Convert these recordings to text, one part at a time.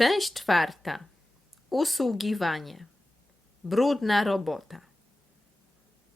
Część czwarta. Usługiwanie. Brudna robota.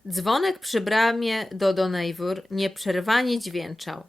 Dzwonek przy bramie do Donaywur nieprzerwanie dźwięczał.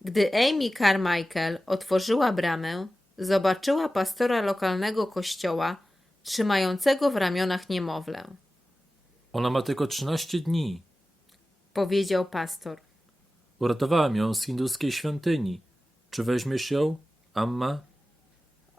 Gdy Amy Carmichael otworzyła bramę, zobaczyła pastora lokalnego kościoła trzymającego w ramionach niemowlę. Ona ma tylko 13 dni. Powiedział pastor. Uratowałem ją z hinduskiej świątyni. Czy weźmiesz ją, Amma?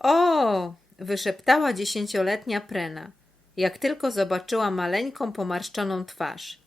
O! wyszeptała dziesięcioletnia Prena, jak tylko zobaczyła maleńką, pomarszczoną twarz.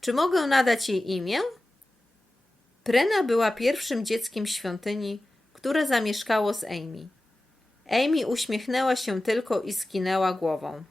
Czy mogę nadać jej imię? Prena była pierwszym dzieckiem świątyni, które zamieszkało z Amy. Amy uśmiechnęła się tylko i skinęła głową.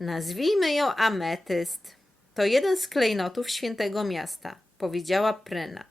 Nazwijmy ją Ametyst. To jeden z klejnotów świętego miasta, powiedziała Prena.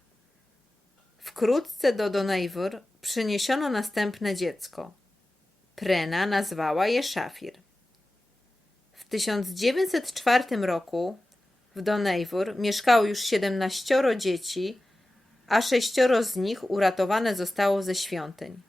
Wkrótce do Donaywur przyniesiono następne dziecko. Prena nazwała je Szafir. W 1904 roku w Donaywur mieszkało już 17 dzieci, a sześcioro z nich uratowane zostało ze świątyń.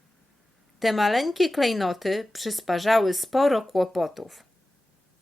Te maleńkie klejnoty przysparzały sporo kłopotów.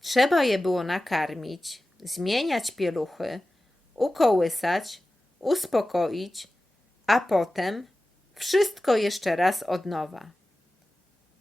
Trzeba je było nakarmić, zmieniać pieluchy, ukołysać, uspokoić, a potem wszystko jeszcze raz od nowa.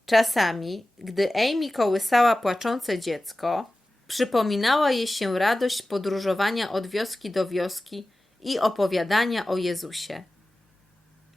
Czasami, gdy Amy kołysała płaczące dziecko, przypominała jej się radość podróżowania od wioski do wioski i opowiadania o Jezusie.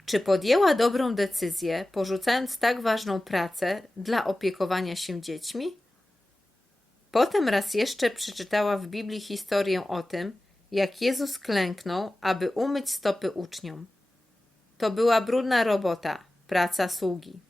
Czy podjęła dobrą decyzję, porzucając tak ważną pracę dla opiekowania się dziećmi? Potem raz jeszcze przeczytała w Biblii historię o tym, jak Jezus klęknął, aby umyć stopy uczniom. To była brudna robota, praca sługi.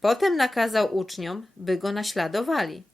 Potem nakazał uczniom, by go naśladowali.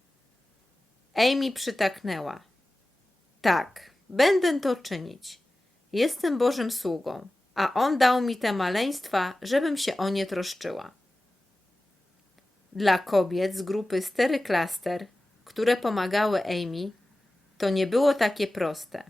Amy przytaknęła. Tak, będę to czynić. Jestem Bożym sługą, a On dał mi te maleństwa, żebym się o nie troszczyła. Dla kobiet z grupy Stery Cluster, które pomagały Amy, to nie było takie proste.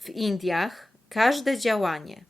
W Indiach każde działanie,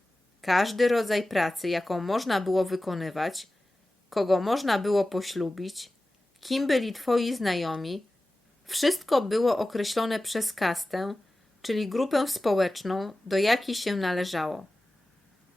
każdy rodzaj pracy, jaką można było wykonywać, kogo można było poślubić, kim byli twoi znajomi, wszystko było określone przez kastę, czyli grupę społeczną, do jakiej się należało.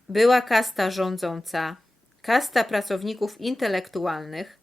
Była kasta rządząca, kasta pracowników intelektualnych,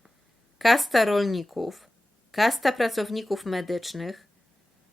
kasta rolników, kasta pracowników medycznych,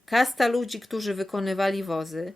kasta ludzi, którzy wykonywali wozy,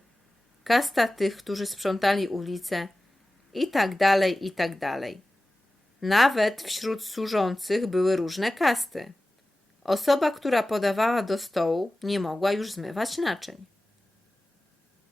kasta tych, którzy sprzątali ulice i tak dalej, i tak dalej. Nawet wśród służących były różne kasty. Osoba, która podawała do stołu, nie mogła już zmywać naczyń.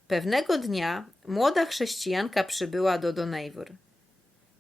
Pewnego dnia młoda chrześcijanka przybyła do Donaywur.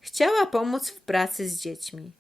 Chciała pomóc w pracy z dziećmi.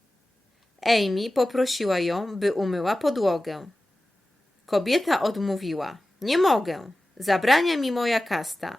Amy poprosiła ją, by umyła podłogę. Kobieta odmówiła: Nie mogę, zabrania mi moja kasta.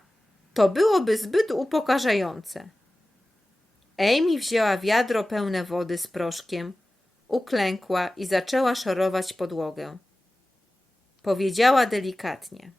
To byłoby zbyt upokarzające. Amy wzięła wiadro pełne wody z proszkiem, uklękła i zaczęła szorować podłogę. Powiedziała delikatnie: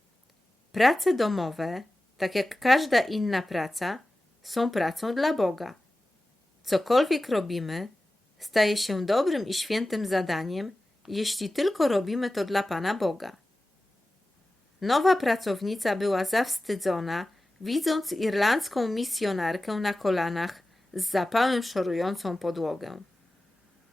Prace domowe, tak jak każda inna praca, są pracą dla Boga. Cokolwiek robimy, staje się dobrym i świętym zadaniem, jeśli tylko robimy to dla Pana Boga. Nowa pracownica była zawstydzona, widząc irlandzką misjonarkę na kolanach z zapałem szorującą podłogę.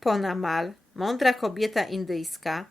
Ponamal, mądra kobieta indyjska,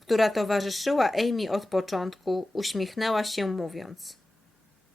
która towarzyszyła Amy od początku, uśmiechnęła się mówiąc: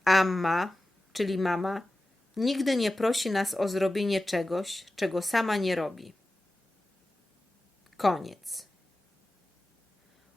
Amma, czyli mama, nigdy nie prosi nas o zrobienie czegoś, czego sama nie robi. Koniec.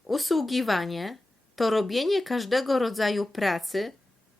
Usługiwanie to robienie każdego rodzaju pracy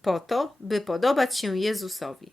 po to, by podobać się Jezusowi.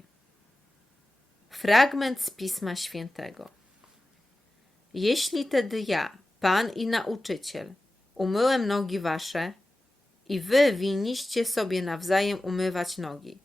Fragment z Pisma Świętego. Jeśli tedy ja, Pan i nauczyciel, umyłem nogi wasze, i wy winniście sobie nawzajem umywać nogi.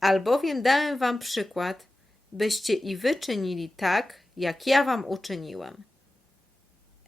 Albowiem dałem wam przykład, byście i wy czynili tak, jak ja wam uczyniłem.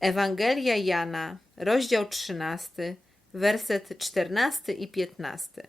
Ewangelia Jana, rozdział 13, werset 14 i 15.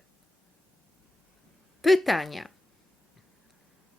Pytania.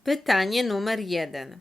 Pytanie numer jeden.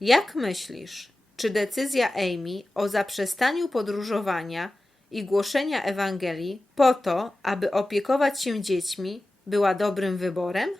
Jak myślisz, czy decyzja Amy o zaprzestaniu podróżowania i głoszenia Ewangelii po to, aby opiekować się dziećmi, była dobrym wyborem?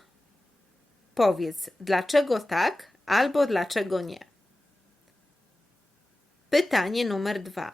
Powiedz, dlaczego tak albo dlaczego nie. Pytanie numer dwa.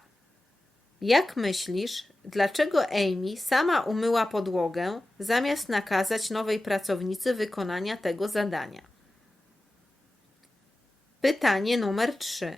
Jak myślisz, dlaczego Amy sama umyła podłogę, zamiast nakazać nowej pracownicy wykonania tego zadania? Pytanie numer 3.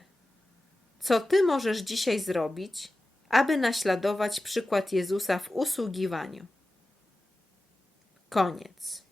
Co ty możesz dzisiaj zrobić, aby naśladować przykład Jezusa w usługiwaniu? Koniec.